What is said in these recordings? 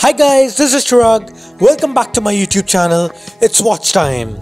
Hi guys, this is Chiraag. Welcome back to my YouTube channel. It's watch time.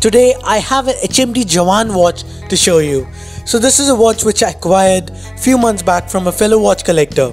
Today I have a HMT Jawan watch to show you. So this is a watch which I acquired a few months back from a fellow watch collector.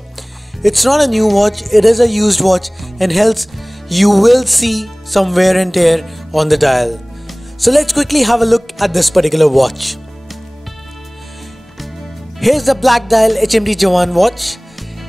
It's not a new watch, it is a used watch and hence you will see some wear and tear on the dial. So let's quickly have a look at this particular watch. Here's the black dial HMT Jawan watch.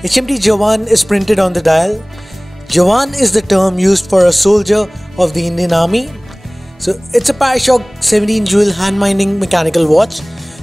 HMT Jawan is printed on the dial. Jawan is the term used for a soldier of the Indian Army. So it's a Parashock 17 jewel hand winding mechanical watch.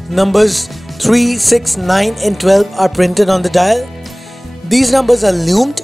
Numbers 3, 6, 9 and 12 are printed on the dial. These numbers are loomed.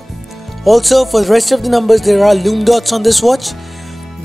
Also for the rest of the numbers there are loom dots on this watch.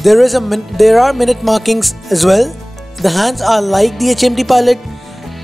There is a there are minute markings as well. The hands are like the HMT Pilot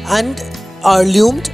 and are loomed.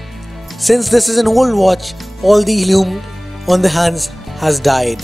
Since this is an old watch, all the lume on the hands has died.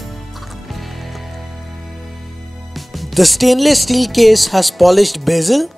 The stainless steel case has polished bezel,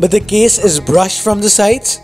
but the case is brushed from the sides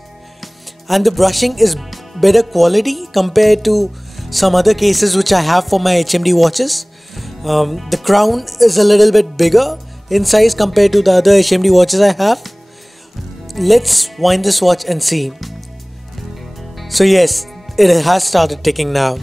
and the brushing is better quality compared to some other cases which I have for my HMT watches. Um, the crown is a little bit bigger in size compared to the other HMT watches I have. Let's wind this watch and see. So yes, it has started ticking now.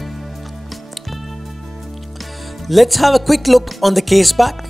Let's have a quick look on the case back.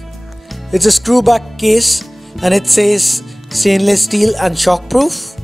It's a screw back case and it says stainless steel and shockproof.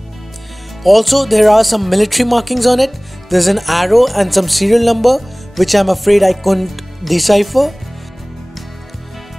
Also, there are some military markings on it. There's an arrow and some serial number which I'm afraid I couldn't decipher.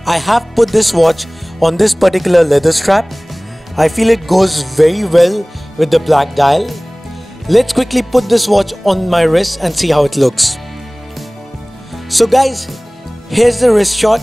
I have put this watch on this particular leather strap. I feel it goes very well with the black dial Let's quickly put this watch on my wrist and see how it looks. So guys, here's the wrist shot.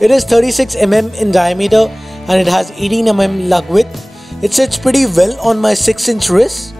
It is 36 mm in diameter and it has 18 mm lug width. It sits pretty well on my 6 inch wrist.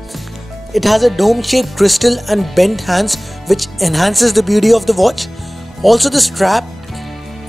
It has a dome shaped crystal and bent hands which enhances the beauty of the watch. Also the strap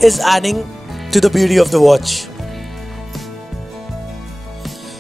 is adding to the beauty of the watch.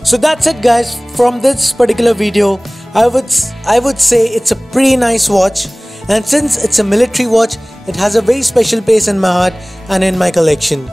So that's it guys from this particular video. I would I would say it's a pretty nice watch and since it's a military watch it has a very special place in my heart and in my collection.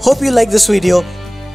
Hope you like this video.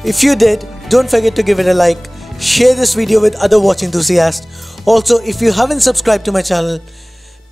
If you did, don't forget to give it a like, share this video with other watch enthusiasts. Also, if you haven't subscribed to my channel,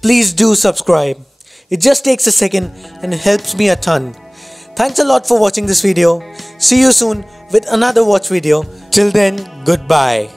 please do subscribe. It just takes a second and helps me a ton. Thanks a lot for watching this video. See you soon with another watch video. Till then, goodbye.